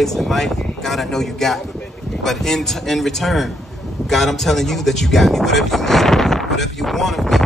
place in life, God, I know you got me. But in, in return, God, I'm telling you that you got me. Whatever you need, whatever you want of me,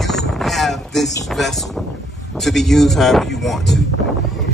you have this vessel to be used however you want to.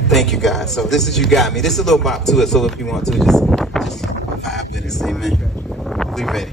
Thank you, God. So this is you got me. This is a little bop to it. So if you want to, just just five minutes. Amen. We ready.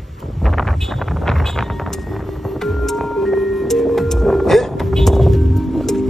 Yeah.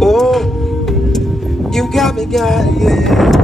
Oh, you got me, God. Yeah.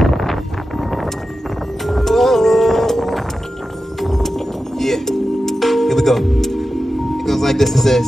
Go. It goes like this. It says,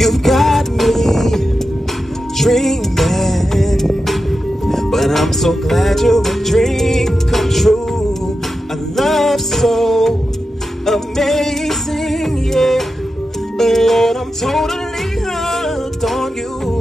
"You've got me." dreaming. But I'm so glad you're a dream come true. A love so amazing, yeah. Lord, I'm totally hooked on you.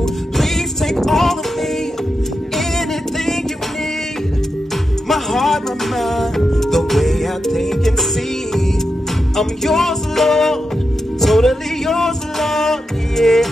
I'm yours, Lord, totally yours, Lord, yeah.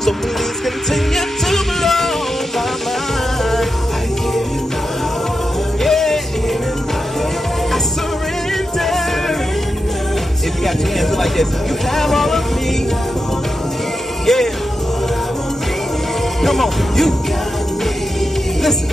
So please continue to blow my mind. I give you Yeah. I surrender. If you got your hands like this, you have all of me. Yeah. Come on, you. Listen.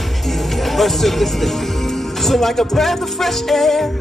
Verse 2, listen. listen. So like a breath of fresh air,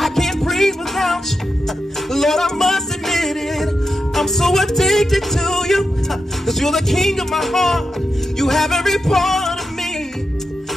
I can't breathe without you. Lord, I must admit it. I'm so addicted to you, cause you're the king of my heart. You have every part of me.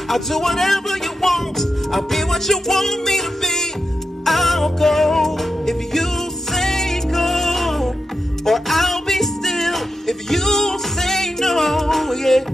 I'll do whatever you want. I'll be what you want me to be. I'll go if you say go, or I'll be still if you say no. Yeah,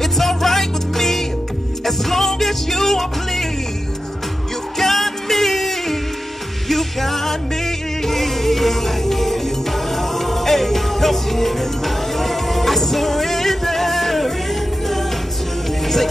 it's alright with me as long as you are pleased.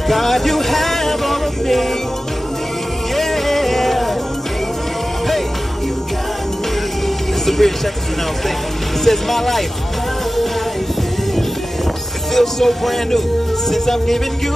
God, you have all of me. Yeah. Hey. You got me. It's a British accent. I was thinking It says, my life. It feels so brand new since I've given you.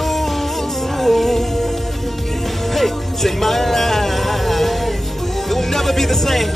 Hey, say my life. It will never be the same.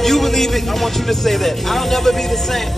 If you believe it, I want you to say that. I'll never be the same.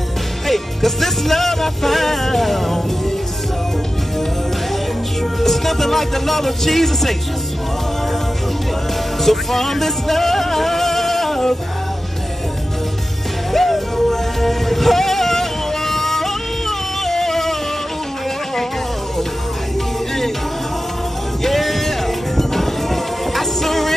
Hey, cause this love I found. Nothing like the love of Jesus. Hey. So from this love.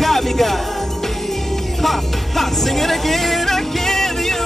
Got me, God. Ha, ha, sing it again. I give you.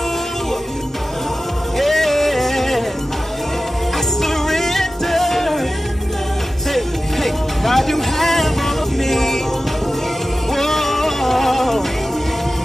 Yeah. I surrender. Hey, hey, God, you have all of me. Whoa.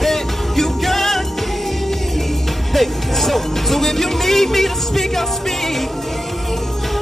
Hey, you got me. Hey, so, so if you need me to speak, I'll speak.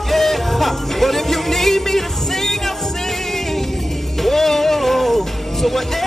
Yeah, ha, but if you need me to sing, I'll sing. Whoa. So wherever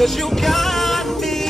cause you got me,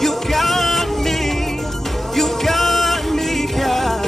you got me, you got me, God.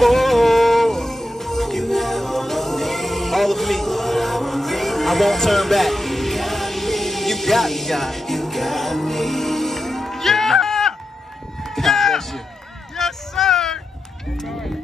Oh, you, all of me. I won't turn back. You got me, God. You got me. Yeah! God bless you. Yes, sir.